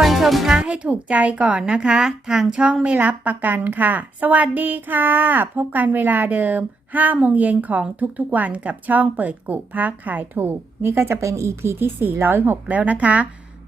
รบกวนชมพระให้ถูกใจก่อนนะคะ ทางช่องไม่รับประกันค่ะ สวัสดีค่ะ พบกันเวลาเดิม5โมงเย็นของทุกๆวันกับช่องเปิดกุพักขายถูก นี่ก็จะเป็น EP ที่ 406 แล้วนะคะ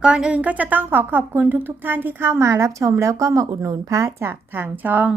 ก่อนอื่นก็จะต้องขอขอบคุณทุกๆทท่านที่เข้ามารับชมแล้วก็มาอุดหนุนพระจากทางช่อง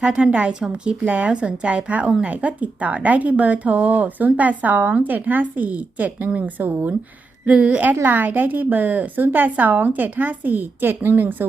ถ้าท่านใดชมคลิปแล้วสนใจพระองค์ไหนก็ติดต่อได้ที่เบอร์โทร 0827547110 หรือแอดไลน์ได้ที่เบอร์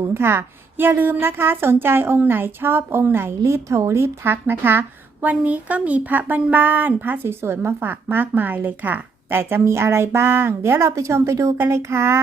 0827547110 ค่ะ อย่าลืมนะคะสนใจองค์ไหนชอบองค์ไหนรีบโทรรีบทักนะคะ วันนี้ก็มีพระบ้านๆพระสวยๆมาฝากมากมายเลยค่ะ แต่จะมีอะไรบ้าง เดี๋ยวเราไปชมไปดูกันเลยค่ะ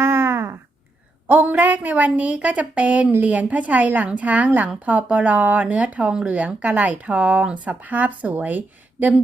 องค์แรกในวันนี้ก็จะเป็นเหรียญพระชัยหลังช้างหลังพอปลอเนื้อทองเหลืองกระไหลทอง สภาพสวย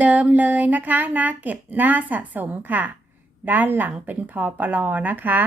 เดิมๆเลยนะคะน่าเก็บน่าสะสมค่ะ ด้านหลังเป็นพอปลอนะคะ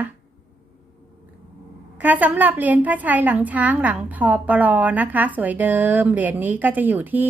ค่ะสำหรับเหรียญพระชัยหลังช้างหลังพอปลอนะคะ สวยเดิม เหรียญนี้ก็จะอยู่ที่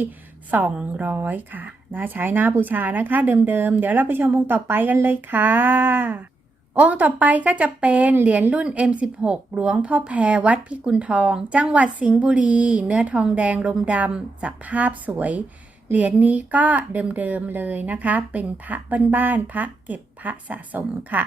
200 ค่ะน่าใช้หน้าบูชานะคะเดิมๆ เดี๋ยวเราไปชมองค์ต่อไปกันเลยค่ะ องค์ต่อไปก็จะเป็นเหรียญรุ่น M16 หลวงพ่อแพรวัดพิกุลทอง จังหวัดสิงห์บุรี เนื้อทองแดงลมดำสภาพสวย เหรียญนี้ก็เดิมๆเลยนะคะ เป็นพระบ้านๆพระเก็บพระสะสมค่ะ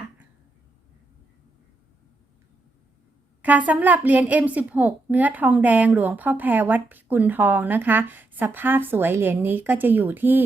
ค่ะสำหรับเหรียญ M16 เนื้อทองแดงหลวงพ่อแพรวัดพิกุลทองนะคะ สภาพสวยเหรียญนี้ก็จะอยู่ที่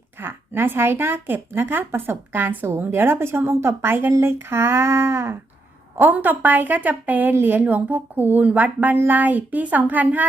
250 ค่ะ น่าใช้น่าเก็บนะคะ ประสบการณ์สูง เดี๋ยวเราไปชมองค์ต่อไปกันเลยค่ะ องค์ต่อไปก็จะเป็นเหรียญหลวงพ่อคูณ วัดบ้านไร่ปี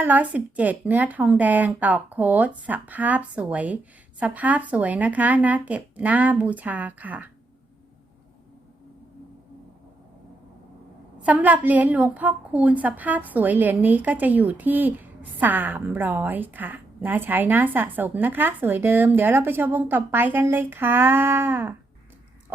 2517 เนื้อทองแดงตอกโค้ดสภาพสวย สภาพสวยนะคะน่าเก็บหน้าบูชาค่ะสำหรับเหรียญหลวงพ่อคูณสภาพสวยเหรียญนี้ก็จะอยู่ที่ 300 ค่ะน่าใช้น่าสะสมนะคะ สวยเดิม เดี๋ยวเราไปชมองต่อไปกันเลยค่ะ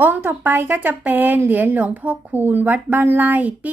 องค์ต่อไปก็จะเป็นเหรียญหลวงพ่อคูณวัดบ้านไร่ปี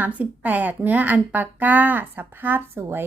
2538 เนื้ออันปาก้า สภาพสวย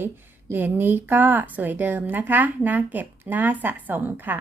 เหรียญนี้ก็สวยเดิมนะคะ น่าเก็บ น่าสะสมค่ะ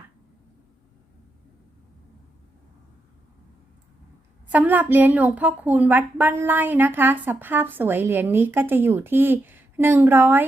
สำหรับเหรียญหลวงพ่อคูณวัดบ้านไร่นะคะ สภาพสวยเหรียญนี้ก็จะอยู่ที่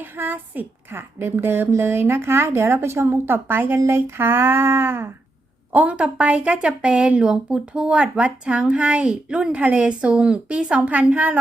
150 ค่ะ เดิมๆเลยนะคะ เดี๋ยวเราไปชมองค์ต่อไปกันเลยค่ะ องค์ต่อไปก็จะเป็นหลวงปู่ทวด วัดช้างให้ รุ่นทะเลซุง ปี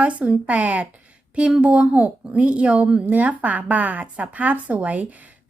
2508 พิมพ์บัวหกนิยม เนื้อฝาบาท สภาพสวย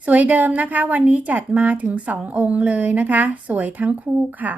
สวยเดิมนะคะ วันนี้จัดมาถึง2องค์เลยนะคะ สวยทั้งคู่ค่ะ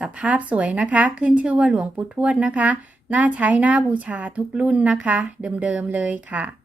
สภาพสวยนะคะ ขึ้นชื่อว่าหลวงปู่ทวดนะคะ น่าใช้หน้าบูชาทุกรุ่นนะคะ เดิมๆเลยค่ะ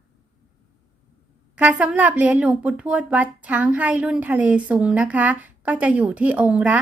ค่ะสำหรับเหรียญหลวงปู่ทวดวัดช้างให้รุ่นทะเลซุงนะคะ ก็จะอยู่ที่องค์ละ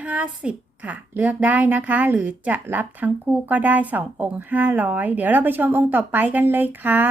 250 ค่ะ เลือกได้นะคะ หรือจะรับทั้งคู่ก็ได้ 2 องค์ 500 เดี๋ยวเราไปชมองค์ต่อไปกันเลยค่ะ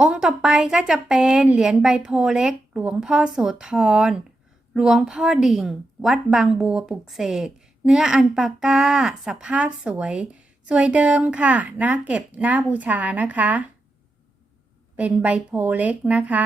องค์ต่อไปก็จะเป็นเหรียญใบโพเล็ก หลวงพ่อโสธรหลวงพ่อดิ่ง วัดบางบัวปุกเสก เนื้ออันปาก้า สภาพสวย สวยเดิมค่ะน่าเก็บน่าบูชานะคะ เป็นใบโพเล็กนะคะ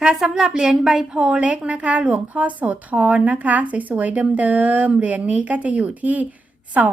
ค่ะสำหรับเหรียญใบโพเล็กนะคะ หลวงพ่อโสธรนะคะ สวยๆเดิมๆเหรียญนี้ก็จะอยู่ที่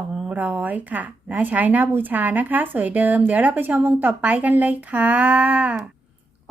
200 ค่ะน่าใช้หน่าบูชานะคะ สวยเดิม เดี๋ยวเราไปชมองค์ต่อไปกันเลยค่ะ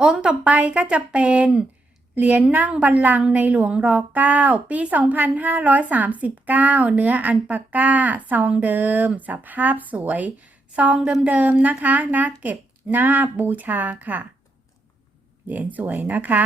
องค์ต่อไปก็จะเป็นเหรียญนั่งบัลลังก์ในหลวงรอ9ปี 2539 เนื้ออันปาก้า ซองเดิม สภาพสวย ซองเดิมๆนะคะ น่าเก็บ หน้าบูชาค่ะ เหรียญสวยนะคะ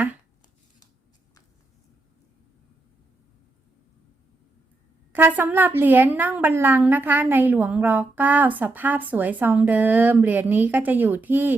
ค่ะสำหรับเหรียญนั่งบัลลังก์นะคะ ในหลวงรอ9สภาพสวยซองเดิม เหรียญนี้ก็จะอยู่ที่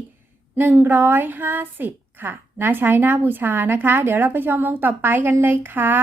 150 ค่ะน่าใช้หน้าบูชานะคะ เดี๋ยวเราไปชมองค์ต่อไปกันเลยค่ะ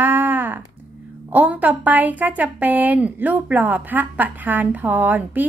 องค์ต่อไปก็จะเป็นรูปหล่อพระประธานพร ปี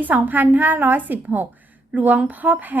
2516 หลวงพ่อแพร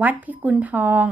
วัดพิกุลทอง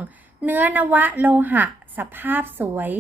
เนื้อนวะโลหะ สภาพสวย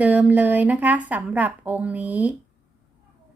เดิมๆเลยนะคะสำหรับองค์นี้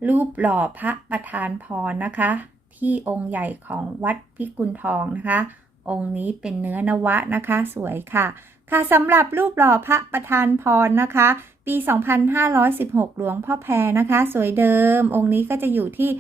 รูปหล่อพระประธานพรนะคะ ที่องค์ใหญ่ของวัดพิกุลทองนะคะ องค์นี้เป็นเนื้อนวะนะคะ สวยค่ะ ค่ะสำหรับรูปหล่อพระประธานพรนะคะ ปี 2516 หลวงพ่อแพรนะคะ สวยเดิม องค์นี้ก็จะอยู่ที่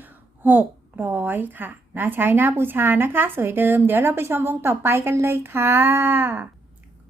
600 ค่ะ นะใช้หน้าบูชานะคะ สวยเดิม เดี๋ยวเราไปชมองค์ต่อไปกันเลยค่ะ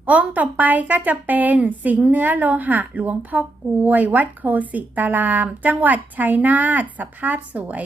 องค์ต่อไปก็จะเป็นสิงเนื้อโลหะหลวงพ่อกลวย วัดโคสิตาราม จังหวัดชัยนาทสภาพสวย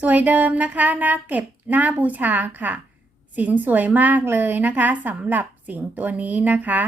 สวยเดิมนะคะหน้าเก็บหน้าบูชาค่ะสินสวยมากเลยนะคะสำหรับสิงตัวนี้นะคะ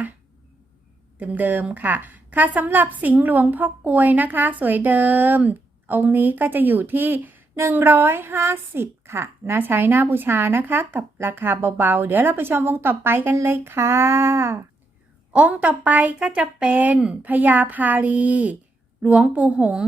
เดิมๆค่ะ ค่ะสำหรับสิงหลวงพ่อกลวยนะคะ สวยเดิม องค์นี้ก็จะอยู่ที่ 150 ค่ะนะใช้หน้าบูชานะคะ กับราคาเบาๆ เดี๋ยวเราไปชมองต่อไปกันเลยค่ะ องค์ต่อไปก็จะเป็นพญาพาลี หลวงปู่หง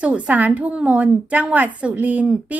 สุสานทุ่งมน จังหวัดสุรินทร์ ปี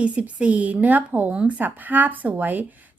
2544 เนื้อผง สภาพสวย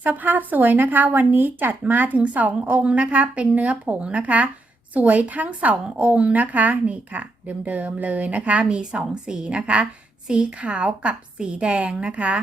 สภาพสวยนะคะ วันนี้จัดมาถึง 2 องค์นะคะ เป็นเนื้อผงนะคะสวยทั้ง2องค์นะคะ นี่ค่ะ เดิมๆเลยนะคะ มี2สีนะคะ สีขาวกับสีแดงนะคะ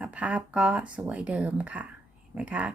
สภาพก็สวยเดิมค่ะ เห็นไหมคะ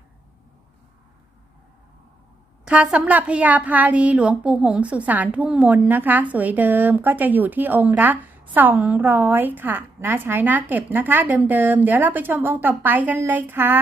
ค่ะสำหรับพญาพาลีหลวงปู่หงสุสานทุ่งมนนะคะ สวยเดิมก็จะอยู่ที่องค์ละ 200 ค่ะนะใช้หน้าเก็บนะคะเดิมๆ เดี๋ยวเราไปชมองค์ต่อไปกันเลยค่ะ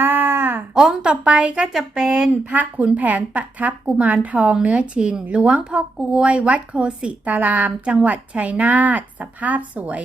องค์ต่อไปก็จะเป็นพระขุนแผนประทับกุมารทองเนื้อชินหลวงพ่อกลวย วัดโคสิตาราม จังหวัดชัยนาทสภาพสวย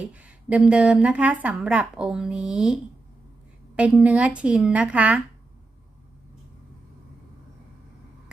เดิมๆนะคะสำหรับองค์นี้ เป็นเนื้อชินนะคะ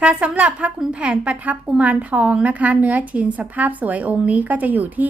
ค่ะสำหรับพระขุนแผนประทับกุมารทองนะคะ เนื้อชินสภาพสวยองค์นี้ก็จะอยู่ที่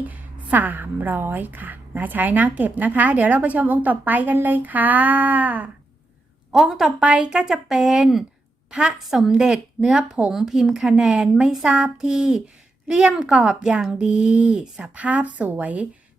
300 ค่ะนะใช้หน้าเก็บนะคะ เดี๋ยวเราไปชมองค์ต่อไปกันเลยค่ะ องค์ต่อไปก็จะเป็นพระสมเด็จเนื้อผงพิมพ์คะแนนไม่ทราบที่เลี่ยมกรอบอย่างดี สภาพสวย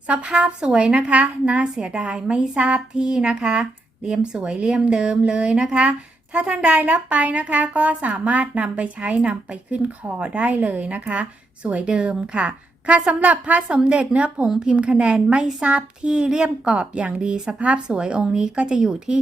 สภาพสวยนะคะ น่าเสียดายไม่ทราบที่นะคะเลี่ยมสวยเลี่ยมเดิมเลยนะคะ ถ้าท่านใดรับไปนะคะ ก็สามารถนำไปใช้นำไปขึ้นคอได้เลยนะคะ สวยเดิมค่ะ ค่ะสำหรับพระสมเด็จเนื้อผงพิมพ์คะแนนไม่ทราบที่เลี่ยมกรอบอย่างดีสภาพสวยองค์นี้ก็จะอยู่ที่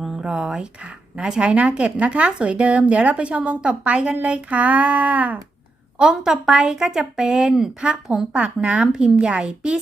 200 ค่ะนะใช้หน้าเก็บนะคะ สวยเดิม เดี๋ยวเราไปชมองค์ต่อไปกันเลยค่ะ องค์ต่อไปก็จะเป็นพระผงปากน้ำพิมพ์ใหญ่ ปี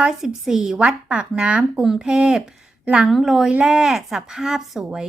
2514 วัดปากน้ำกรุงเทพ หลังโรยแร่สภาพสวย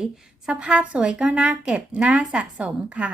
สภาพสวยก็น่าเก็บน่าสะสมค่ะ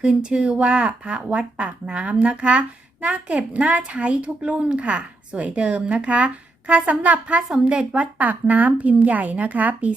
ขึ้นชื่อว่าพระวัดปากน้ำนะคะ น่าเก็บน่าใช้ทุกรุ่นค่ะ สวยเดิมนะคะ ค่ะสำหรับพระสมเด็จวัดปากน้ำพิมพ์ใหญ่นะคะ ปี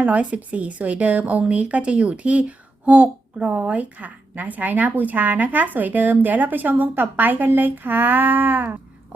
2514 สวยเดิมองค์นี้ก็จะอยู่ที่ 600 ค่ะนะใช้หน้าบูชานะคะ สวยเดิมเดี๋ยวเราไปชมองค์ต่อไปกันเลยค่ะ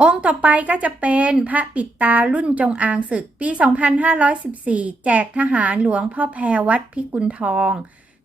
องค์ต่อไปก็จะเป็นพระปิดตารุ่นจงอางศึกปี 2514 แจกทหารหลวงพ่อแพรวัดพิกุลทอง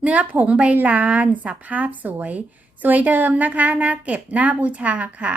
เนื้อผงใบลาน สภาพสวย สวยเดิมนะคะหน้าเก็บหน้าบูชาค่ะ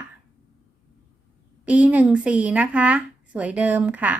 ปีหนึ่งสี่นะคะ สวยเดิมค่ะ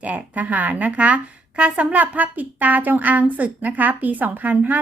แจกทหารนะคะ ค่ะสำหรับพระปิดตาจงอางศึกนะคะ ปี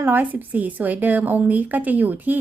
2514 สวยเดิมองค์นี้ก็จะอยู่ที่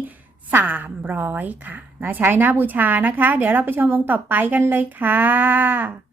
300 ค่ะนะใช้หน้าบูชานะคะ เดี๋ยวเราไปชมองค์ต่อไปกันเลยค่ะ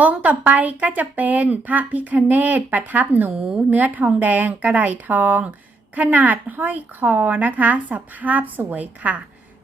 องค์ต่อไปก็จะเป็นพระพิคเนตประทับหนู เนื้อทองแดงกระไดทอง ขนาดห้อยคอนะคะ สภาพสวยค่ะ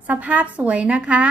สภาพสวยนะคะ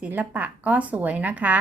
ศิลปะก็สวยนะคะ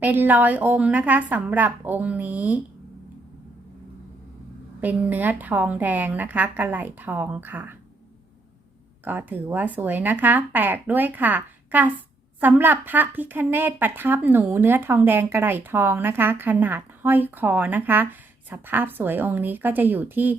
เป็นรอยองค์นะคะสำหรับองค์นี้ เป็นเนื้อทองแดงนะคะ กระไหลทองค่ะ ก็ถือว่าสวยนะคะ แปลกด้วยค่ะค่ะ สำหรับพระพิคเนตประทับหนูเนื้อทองแดงกระไหลทองนะคะ ขนาดห้อยคอนะคะ สภาพสวยองค์นี้ก็จะอยู่ที่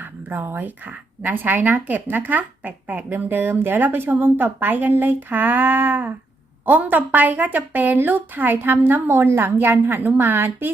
300 ค่ะนะใช้น้าเก็บนะคะ แปลกๆเดิมๆ เดี๋ยวเราไปชมองค์ต่อไปกันเลยค่ะ องค์ต่อไปก็จะเป็นรูปถ่ายทำน้ำมนต์หลังยันหนุมาน ปี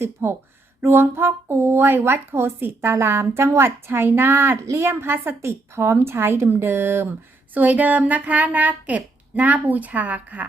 2566หลวงพ่อกลวย วัดโคสิตาราม จังหวัดชัยนาทเลี่ยมพลาสติกพร้อมใช้เดิมๆ สวยเดิมนะคะน้าเก็บ หน้าบูชาค่ะ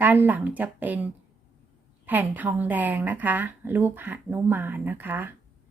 ด้านหลังจะเป็นแผ่นทองแดงนะคะ รูปหนุมานนะคะ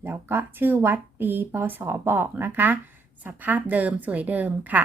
แล้วก็ชื่อวัดปีปศบอกนะคะ สภาพเดิมสวยเดิมค่ะ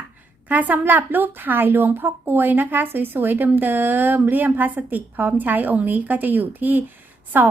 ค่ะสำหรับรูปถ่ายหลวงพ่อกลวยนะคะ สวยๆเดิมๆเลี่ยมพลาสติกพร้อมใช้องค์นี้ก็จะอยู่ที่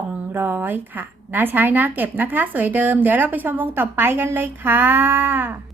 200 ค่ะน่าใช้น่าเก็บนะคะ สวยเดิม เดี๋ยวเราไปชมองค์ต่อไปกันเลยค่ะ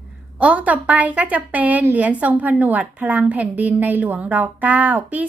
องค์ต่อไปก็จะเป็นเหรียญทรงผนวดพลังแผ่นดินในหลวงร9ปี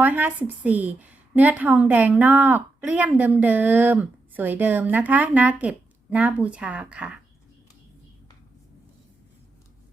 2554 เนื้อทองแดงนอกเกลี้ยมเดิมๆ สวยเดิมนะคะ น่าเก็บน่าบูชาค่ะ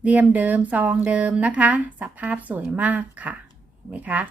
เรียมเดิมซองเดิมนะคะ สภาพสวยมากค่ะเห็นไหมคะ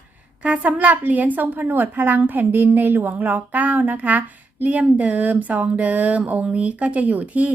ค่ะสำหรับเหรียญทรงผนวดพลังแผ่นดินในหลวงร9นะคะเลี่ยมเดิมซองเดิม องค์นี้ก็จะอยู่ที่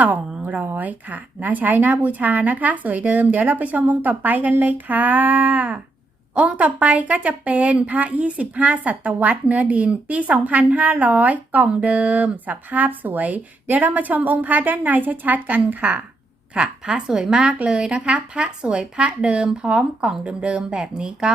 200 ค่ะน่าใช้น่าบูชานะคะ สวยเดิม เดี๋ยวเราไปชมองค์ต่อไปกันเลยค่ะ องค์ต่อไปก็จะเป็นพระ 25 ศตวรรษเนื้อดิน ปี 2,500 กล่องเดิม สภาพสวย เดี๋ยวเรามาชมองค์พระด้านในชัดๆ กันค่ะ ค่ะ พระสวยมากเลยนะคะ พระสวยพระเดิมพร้อมกล่องเดิมๆแบบนี้ก็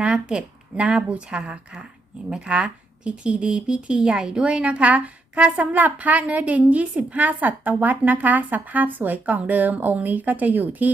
น่าเก็บน่าบูชาค่ะ เห็นไหมคะ พิธีดีพิธีใหญ่ด้วยนะคะ ค่ะสำหรับพระเนื้อดิน 25ศตวรรษนะคะ สภาพสวยกล่องเดิมองค์นี้ก็จะอยู่ที่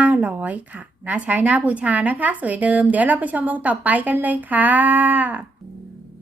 500 ค่ะนะใช้หน้าบูชานะคะ สวยเดิม เดี๋ยวเราไปชมองค์ต่อไปกันเลยค่ะ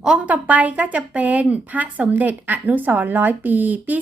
องค์ต่อไปก็จะเป็นพระสมเด็จอนุสรร้อยปี ปี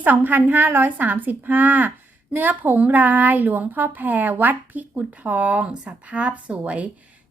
2535 เนื้อผงลายหลวงพ่อแพรวัดพิกุลทอง สภาพสวย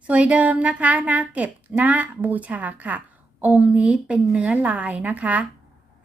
สวยเดิมนะคะหน่าเก็บหน้าบูชาค่ะ องค์นี้เป็นเนื้อลายนะคะ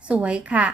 สวยค่ะ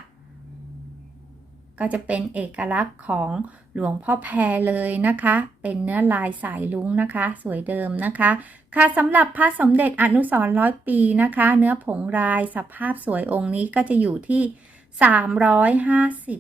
ก็จะเป็นเอกลักษณ์ของหลวงพ่อแพรเลยนะคะ เป็นเนื้อลายสายลุ้งนะคะ สวยเดิมนะคะ ค่ะสำหรับพระสมเด็จอนุสรร้อยปีนะคะ เนื้อผงลายสภาพสวยองค์นี้ก็จะอยู่ที่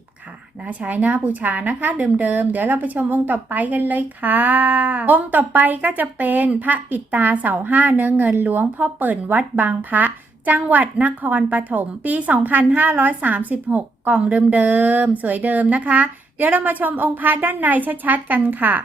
350 ค่ะนะใช้หน้าบูชานะคะ เดิมๆ เดี๋ยวเราไปชมองค์ต่อไปกันเลยค่ะ องค์ต่อไปก็จะเป็นพระปิตาเสาห้าเนื้อเงินหลวงพ่อเปิ่นวัดบางพระ จังหวัดนครปฐมปี 2536 กล่องเดิมๆ สวยเดิมนะคะ เดี๋ยวเรามาชมองค์พระด้านในชัดๆ กันค่ะ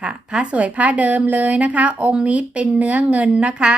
ค่ะ พระสวยพระเดิมเลยนะคะ องค์นี้เป็นเนื้อเงินนะคะ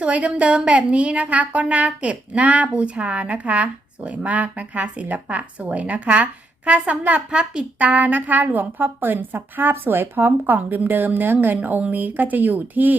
สวยๆ เดิมๆ แบบนี้นะคะ ก็น่าเก็บหน้าบูชานะคะ สวยมากนะคะ ศิลปะสวยนะคะ ค่ะสำหรับพระปิดตานะคะ หลวงพ่อเปิ่นสภาพสวยพร้อมกล่องเดิมๆ เนื้อเงินองค์นี้ก็จะอยู่ที่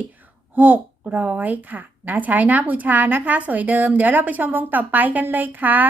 600 ค่ะ นะใช้หน้าบูชานะคะ สวยเดิม เดี๋ยวเราไปชมองค์ต่อไปกันเลยค่ะ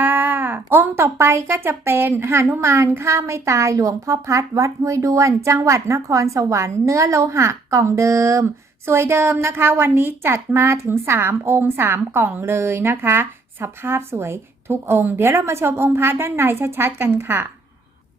องค์ต่อไปก็จะเป็นหานุมานข้าไม่ตายหลวงพ่อพัดวัดห้วยด้วน จังหวัดนครสวรรค์เนื้อโลหะกล่องเดิม สวยเดิมนะคะ วันนี้จัดมาถึง 3 องค์ 3 กล่องเลยนะคะ สภาพสวยทุกองค์ เดี๋ยวเรามาชมองค์พระด้านในชัดๆกันค่ะ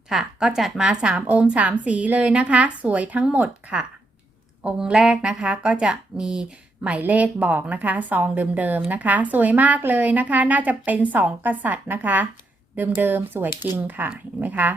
ค่ะ ก็จัดมา 3 องค์ 3 สีเลยนะคะ สวยทั้งหมดค่ะ องค์แรกนะคะก็จะมี หมายเลขบอกนะคะซองเดิมๆนะคะ สวยมากเลยนะคะ น่าจะเป็นสองกษัตริย์นะคะ เดิมๆสวยจริงค่ะเห็นไหมคะ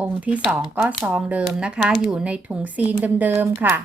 องค์ที่สองก็ซองเดิมนะคะ อยู่ในถุงซีนเดิมๆค่ะ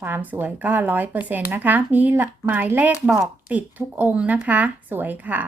ความสวยก็ร้อยเปอร์เซ็นต์นะคะ มีหมายเลขบอกติดทุกองค์นะคะ สวยค่ะ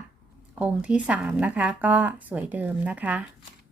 องค์ที่สามนะคะก็สวยเดิมนะคะ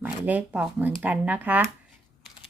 หมายเลขบอกเหมือนกันนะคะ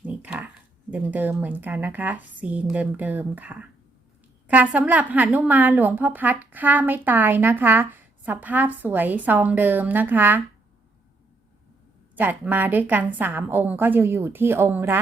นี่ค่ะ เดิมๆเหมือนกันนะคะ ซีนเดิมๆค่ะ ค่ะสำหรับหานุมานหลวงพ่อพัดฆ่าไม่ตายนะคะ สภาพสวยซองเดิมนะคะ จัดมาด้วยกัน 3 องค์ก็จะอยู่ที่องค์ละ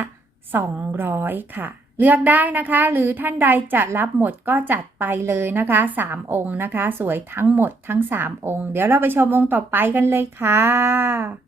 200 ค่ะ เลือกได้นะคะ หรือท่านใดจะรับหมดก็จัดไปเลยนะคะ 3 องค์นะคะ สวยทั้งหมดทั้ง 3 องค์ เดี๋ยวเราไปชมองค์ต่อไปกันเลยค่ะ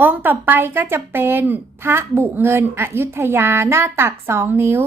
องค์ต่อไปก็จะเป็นพระบุเงินอยุธยาหน้าตัก2นิ้ว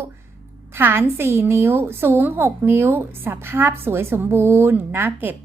ฐาน4นิ้ว สูง6นิ้ว สภาพสวยสมบูรณ์น่าเก็บ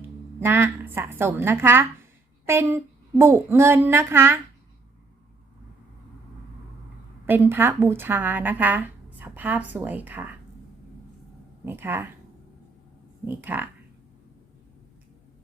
น่าสะสมนะคะ เป็นบุเงินนะคะ เป็นพระบูชานะคะ สภาพสวยค่ะนี่ค่ะนี่ค่ะ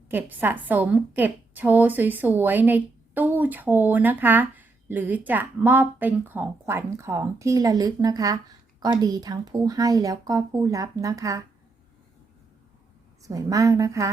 เก็บสะสมเก็บโชว์สวยๆใน ตู้โชว์นะคะ หรือจะมอบเป็นของขวัญของที่ระลึกนะคะ ก็ดีทั้งผู้ให้แล้วก็ผู้รับนะคะ สวยมากนะคะ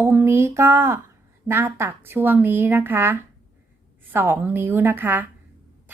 องค์นี้ก็หน้าตักช่วงนี้นะคะ2นิ้วนะคะ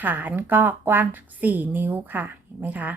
ฐานก็กว้าง4นิ้วค่ะ เห็นไหมคะ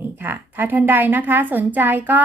นี่ค่ะ ถ้าท่านใดนะคะสนใจก็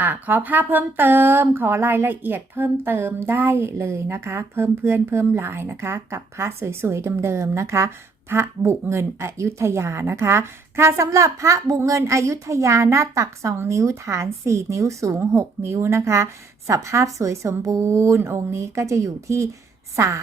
อขอภาพเพิ่มเติม ขอรายละเอียดเพิ่มเติมได้เลยนะคะ เพิ่มเพื่อนเพิ่มลายนะคะ กับพระสวยๆเดิมๆนะคะพระบุเงินอยุธยานะคะ ค่ะสำหรับพระบุเงินอยุธยาหน้าตัก 2 นิ้วฐาน 4 นิ้วสูง 6 นิ้วนะคะ สภาพสวยสมบูรณ์ องค์นี้ก็จะอยู่ที่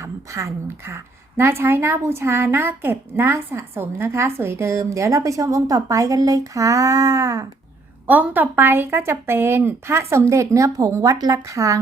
3,000 ค่ะน่าใช้หน่าบูชาน่าเก็บหน่าสะสมนะคะ สวยเดิม เดี๋ยวเราไปชมองค์ต่อไปกันเลยค่ะ องค์ต่อไปก็จะเป็นพระสมเด็จเนื้อผงวัดละคัง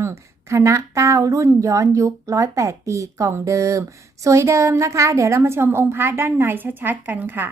คณะ 9 รุ่นย้อนยุค 108 ปีกล่องเดิม สวยเดิมนะคะ เดี๋ยวเรามาชมองค์พระด้านในชัดๆกันค่ะ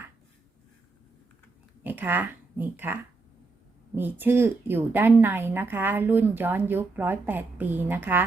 นี่คะนี่ค่ะ มีชื่ออยู่ด้านในนะคะ รุ่นย้อนยุค 108 ปีนะคะ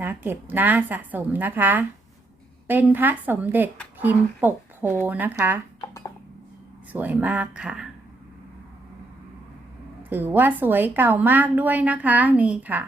นะเก็บหน้าสะสมนะคะ เป็นพระสมเด็จพิมพ์ปกโพนะคะ สวยมากค่ะ ถือว่าสวยเก่ามากด้วยนะคะนี่ค่ะ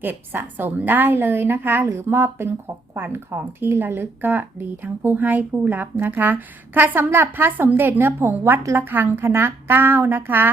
เก็บสะสมได้เลยนะคะ หรือมอบเป็นของขวัญของที่ระลึกก็ดีทั้งผู้ให้ผู้รับนะคะ ค่ะสำหรับพระสมเด็จเนื้อผงวัดละคังคณะ9นะคะ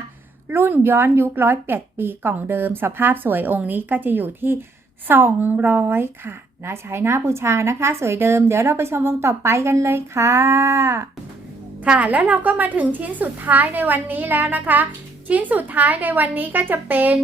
รุ่นย้อนยุคร้อยแปดปีกล่องเดิม สภาพสวยองค์นี้ก็จะอยู่ที่ 200 ค่ะนะใช้หน้าบูชานะคะ สวยเดิมเดี๋ยวเราไปชมองค์ต่อไปกันเลยค่ะ ค่ะแล้วเราก็มาถึงชิ้นสุดท้ายในวันนี้แล้วนะคะ ชิ้นสุดท้ายในวันนี้ก็จะเป็น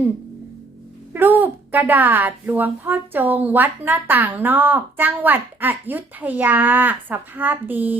รูปกระดาษหลวงพ่อจง วัดหน้าต่างนอก จังหวัดอยุธยา สภาพดี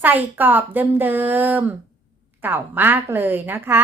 ใส่กรอบเดิมๆ เก่ามากเลยนะคะ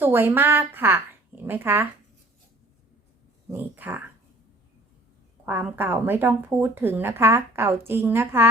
สวยมากค่ะ เห็นไหมคะ นี่ค่ะ ความเก่าไม่ต้องพูดถึงนะคะ เก่าจริงนะคะ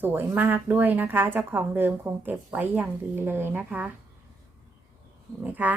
สวยมากด้วยนะคะ เจ้าของเดิมคงเก็บไว้อย่างดีเลยนะคะ เห็นไหมคะ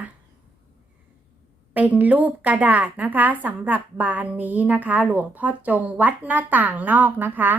เป็นรูปกระดาษนะคะสำหรับบานนี้นะคะ หลวงพ่อจงวัดหน้าต่างนอกนะคะ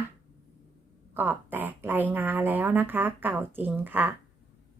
กรอบแตกลายงาแล้วนะคะ เก่าจริงค่ะ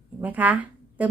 เห็นไหมคะ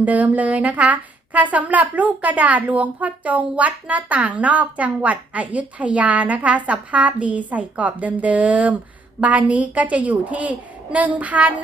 เดิมๆเลยนะคะค่ะสำหรับรูปกระดาษหลวงพ่อจงวัดหน้าต่างนอกจังหวัดอยุธยานะคะ สภาพดีใส่กรอบเดิมๆบานนี้ก็จะอยู่ที่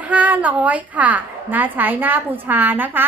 1,500 ค่ะน่าใช้หน้าบูชานะคะ